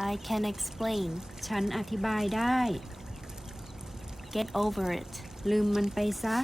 I can explain. ฉันอธิบายได้ Get over it. ลืมมันไปซะ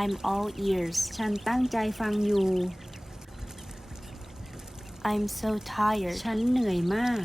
I'm all ears. ฉันตั้งใจฟังอยู่ I'm so tired. ฉันเหนื่อยมาก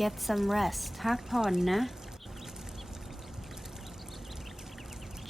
Get some rest. พักผ่อนนะ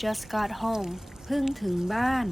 Just got home. เพิ่งถึงบ้าน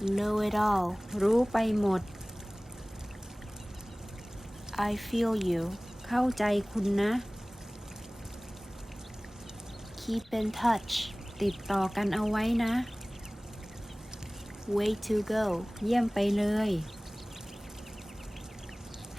Know it all. รู้ไปหมด I feel you. เข้าใจคุณนะ Keep in touch. ติดต่อกันเอาไว้นะ Way to go. เยี่ยมไปเลย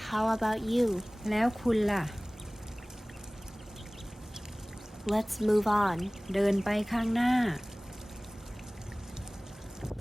How about you? แล้วคุณล่ะ Let's move on. เดินไปข้างหน้า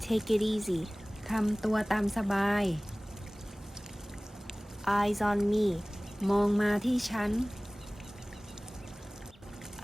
Take it easy. ทำตัวตามสบาย Eyes on me. มองมาที่ฉัน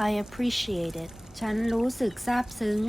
I appreciate it. ฉันรู้สึกซาบซึ้ง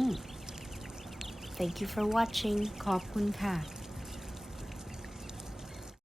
Thank you for watching. ขอบคุณค่ะ